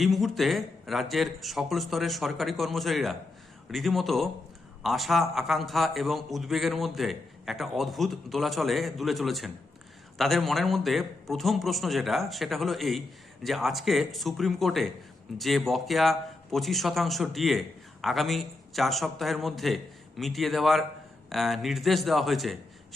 এই মুহূর্তে রাজ্যের সকল স্তরের সরকারি কর্মচারীরা রীতিমতো আশা, আকাঙ্ক্ষা এবং উদ্বেগের মধ্যে একটা অদ্ভুত দোলাচলে দুলে চলেছেন। তাদের মনের মধ্যে প্রথম প্রশ্ন যেটা, সেটা হলো এই যে আজকে সুপ্রিম কোর্টে যে বকেয়া পঁচিশ শতাংশ ডিএ আগামী চার সপ্তাহের মধ্যে মিটিয়ে দেওয়ার নির্দেশ দেওয়া হয়েছে,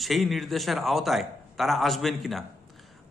সেই নির্দেশের আওতায় তারা আসবেন কিনা?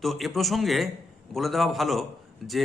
তো এ প্রসঙ্গে বলে দেওয়া ভালো যে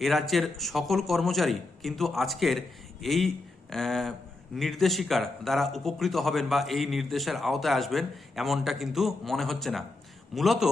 এ রাজ্যের সকল কর্মচারী কিন্তু আজকের এই নির্দেশিকার দ্বারা উপকৃত হবেন বা এই নির্দেশের আওতায় আসবেন এমনটা কিন্তু মনে হচ্ছে না। মূলত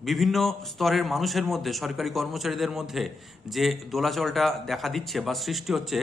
বিভিন্ন স্তরের মানুষের মধ্যে, সরকারি কর্মচারীদের মধ্যে যে দোলাচলটা দেখা দিচ্ছে বা সৃষ্টি হচ্ছে,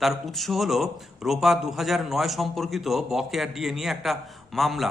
তার উৎস হলো রোপা দু সম্পর্কিত বকেয়া ডিএ নিয়ে একটা মামলা।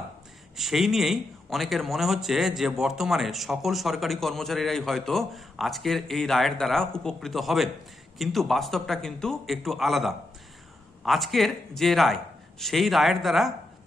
সেই নিয়েই অনেকের মনে হচ্ছে যে বর্তমানে সকল সরকারি কর্মচারীরাই হয়তো আজকের এই রায়ের দ্বারা উপকৃত হবেন। কিন্তু বাস্তবটা কিন্তু একটু আলাদা। আজকের যে রায়, সেই রায়ের দ্বারা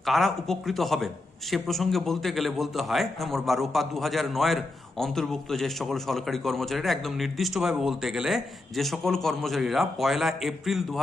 কারা উপকৃত হবেন, সে প্রসঙ্গে বলতে গেলে বলতে হয়, নম্বর বা রোপা দু হাজার নয়ের অন্তর্ভুক্ত যে সকল সরকারি কর্মচারীরা, একদম নির্দিষ্টভাবে বলতে গেলে যে সকল কর্মচারীরা পয়লা এপ্রিল দু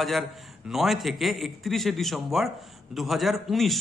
নয় থেকে একত্রিশে ডিসেম্বর দু উনিশ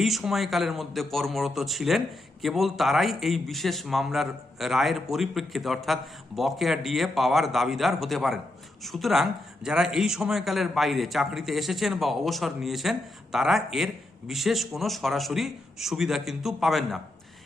এই সময়কালের মধ্যে কর্মরত ছিলেন। কেবল তারাই এই বিশেষ মামলার রায়ের পরিপ্রেক্ষিতে, অর্থাৎ বকেয়া ডিএ পাওয়ার দাবিদার হতে পারেন। সুতরাং যারা এই সময়কালের বাইরে চাকরিতে এসেছেন বা অবসর নিয়েছেন, তারা এর বিশেষ কোনো সরাসরি সুবিধা কিন্তু পাবেন না।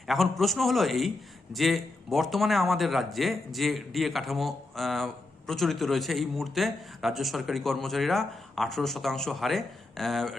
এখন প্রশ্ন হলো এই যে, বর্তমানে আমাদের রাজ্যে যে ডিএ কাঠামো প্রচলিত রয়েছে এই মুহূর্তে। রাজ্য সরকারি কর্মচারীরা আঠেরো শতাংশ হারে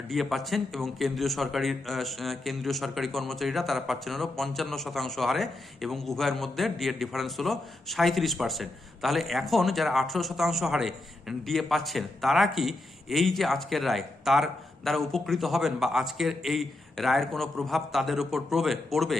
ডিএ পাচ্ছেন এবং কেন্দ্রীয় সরকারি কেন্দ্রীয় সরকারি কর্মচারীরা তারা পাচ্ছেন হলো পঞ্চান্ন শতাংশ হারে এবং উভয়ের মধ্যে ডিএর ডিফারেন্স হলো সাঁত্রিশ পার্সেন্ট। তাহলে এখন যারা আঠেরো শতাংশ হারে ডিএ পাচ্ছেন, তারা কি এই যে আজকের রায়, তার দ্বারা উপকৃত হবেন বা আজকের এই রায়ের কোনো প্রভাব তাদের উপর পড়বে পড়বে?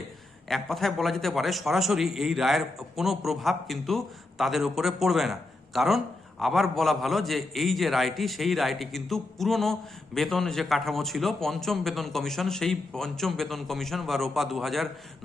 এক কথায় বলা যেতে পারে, সরাসরি এই রায়ের কোনো প্রভাব কিন্তু তাদের উপরে পড়বে না। কারণ আবার বলা ভালো যে এই যে রায়টি, সেই রায়টি কিন্তু পুরনো বেতন যে কাঠামো ছিল, পঞ্চম বেতন কমিশন, সেই পঞ্চম বেতন কমিশন বা রোপা দু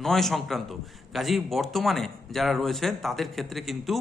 নয় সংক্রান্ত। কাজেই বর্তমানে যারা রয়েছেন, তাদের ক্ষেত্রে কিন্তু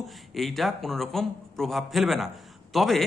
এইটা কোনো রকম প্রভাব ফেলবে না। তবে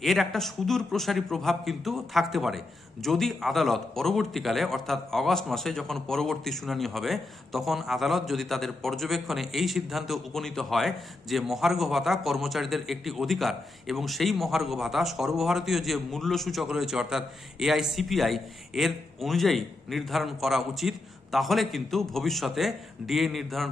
এর একটা সুদূর প্রসারী প্রভাব কিন্তু থাকতে পারে। যদি আদালত পরবর্তীকালে, অর্থাৎ অগস্ট মাসে যখন পরবর্তী শুনানি হবে, তখন আদালত যদি তাদের পর্যবেক্ষণে এই সিদ্ধান্তে উপনীত হয় যে মহার্ঘ ভাতা কর্মচারীদের একটি অধিকার এবং সেই মহার্ঘ ভাতা সর্বভারতীয় যে মূল্যসূচক রয়েছে, অর্থাৎ এআইসিপিআই, এর অনুযায়ী নির্ধারণ করা উচিত, তাহলে কিন্তু ভবিষ্যতে ডিএ নির্ধারণ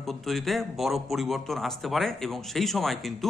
পদ্ধতিতে বড় পরিবর্তন আসতে পারে এবং সেই সময় কিন্তু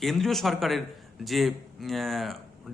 কেন্দ্রীয় সরকারের যে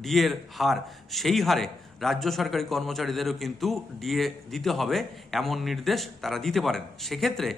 ডিএর হার, সেই হারে রাজ্য সরকারি কর্মচারীদেরও কিন্তু ডিএ দিতে হবে এমন নির্দেশ তারা দিতে পারেন। সেক্ষেত্রে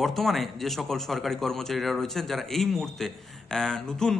বর্তমানে যে সকল সরকারি কর্মচারীরা রয়েছেন, যারা এই মুহূর্তে নতুন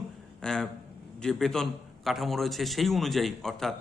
যে বেতন কাঠামো রয়েছে সেই অনুযায়ী, অর্থাৎ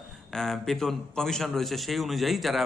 বেতন কমিশন রয়েছে সেই অনুযায়ী যারা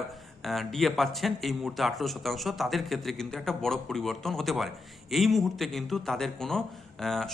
ডিএ পাচ্ছেন এই মুহূর্তে আঠেরো শতাংশ। তাদের ক্ষেত্রে কিন্তু একটা বড় পরিবর্তন হতে পারে। এই মুহূর্তে কিন্তু তাদের কোনো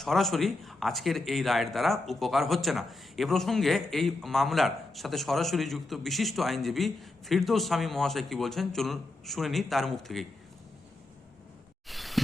সরাসরি আজকের এই রায়ের দ্বারা উপকার হচ্ছে না। এ প্রসঙ্গে এই মামলার সাথে সরাসরি যুক্ত বিশিষ্ট আইনজীবী ফিরদৌস স্বামী মহাশয় কি বলছেন? চলুন শুনে নিই তার মুখ থেকেই।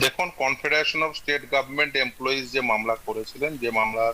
দেখুন confederation of state government employees যে মামলা করেছিলেন, যে মামলা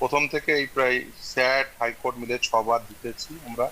প্রথম থেকে এই প্রায় স্যাট হাইকোর্ট মিলে ছবার জিতেছি আমরা।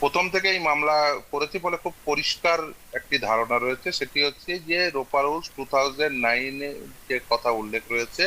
প্রথম থেকে এই মামলা করেছি বলে খুব পরিষ্কার একটি ধারণা রয়েছে, সেটি হচ্ছে যে রোপা রুলস টু থাউজেন্ড নাইনে যে কথা উল্লেখ রয়েছে,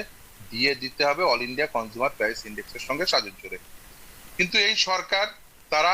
দিয়ে দিতে হবে অল ইন্ডিয়া কনজিউমার প্রাইস ইন্ডেক্সের সঙ্গে সাজুজ্য রেখে কিন্তু এই সরকার তারা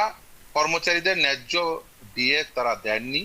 কর্মচারীদের ন্যায্য ডিএ তারা দেননি,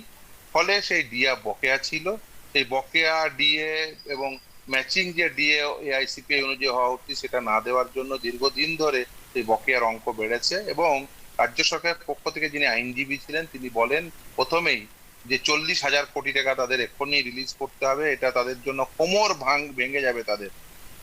ফলে সেই ডিয়া বকেয়া ছিল। সেই বকেয়া ডিএ এবং ম্যাচিং যে ডিএ এআইসিপিআই অনুযায়ী হওয়া উচিত সেটা না দেওয়ার জন্য দীর্ঘদিন ধরে সেই বকেয়ার অঙ্ক বেড়েছে এবং রাজ্য সরকারের পক্ষ থেকে যিনি আইনজীবী ছিলেন, তিনি বলেন, প্রথমেই যে চল্লিশ হাজার কোটি টাকা তাদের এক্ষুনি রিলিজ করতে হবে, এটা তাদের জন্য কোমর ভাঙ, ভেঙে যাবে তাদের।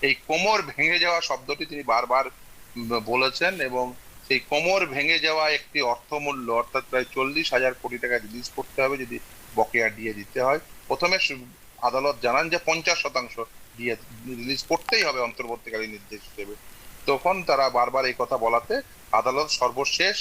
এই কোমর ভেঙে যাওয়া শব্দটি তিনি বারবার বলেছেন এবং সেই কোমর ভেঙে যাওয়া একটি অর্থমূল্য, অর্থাৎ প্রায় চল্লিশ হাজার কোটি টাকা রিলিজ করতে হবে যদি বকেয়া দিয়ে দিতে হয়। প্রথমে আদালত জানান যে পঞ্চাশ শতাংশ দিয়ে রিলিজ করতেই হবে অন্তর্বর্তীকালীন নির্দেশ হিসেবে। তখন তারা বারবার এই কথা বলাতে আদালত সর্বশেষ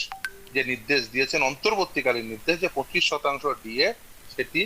যে নির্দেশ দিয়েছেন, অন্তর্বর্তীকালীন নির্দেশ, যে পঁচিশ শতাংশ দিয়ে সেটি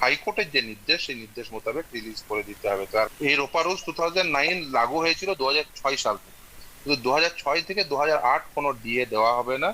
হাইকোর্টের যে নির্দেশ, সেই নির্দেশ মোতাবেক রিলিজ করে দিতে হবে। তার এই রোপা রুলস টু নাইন লাগু হয়েছিল দু ছয় সাল থেকে। কিন্তু দু ছয় থেকে দু হাজার আট কোনো ডিএ দেওয়া হবে না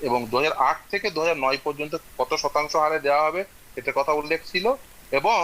এবং দু আট থেকে দু নয় পর্যন্ত কত শতাংশ হারে দেওয়া হবে এটার কথা উল্লেখ ছিল এবং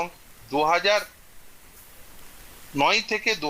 দু নয় থেকে দু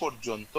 পর্যন্ত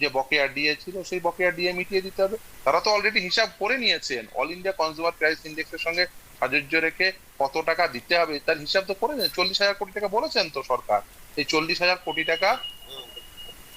যে বকেয়া ডিএ ছিল, সেই বকেয়া ডিএ মিটিয়ে দিতে হবে। তারা তো অলরেডি হিসাব করে নিয়েছেন। অল ইন্ডিয়া কনজিউমার প্রাইস ইন্ডেক্সের সঙ্গে সাজুজ্য রেখে কত টাকা দিতে হবে, তার হিসাব তো করে নেন চল্লিশ হাজার কোটি টাকা বলেছেন তো সরকার। এই চল্লিশ হাজার কোটি টাকা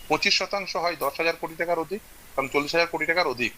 পঁচিশ শতাংশ হয়, দশ হাজার কোটি টাকার অধিক, কারণ চল্লিশ হাজার কোটি টাকার অধিক।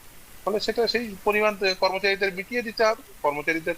ফলে সেটা সেই পরিমাণ কর্মচারীদের মিটিয়ে দিতে হবে। কর্মচারীদের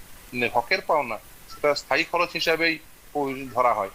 হকের পাওনা, সেটা স্থায়ী খরচ হিসাবেই ধরা হয়।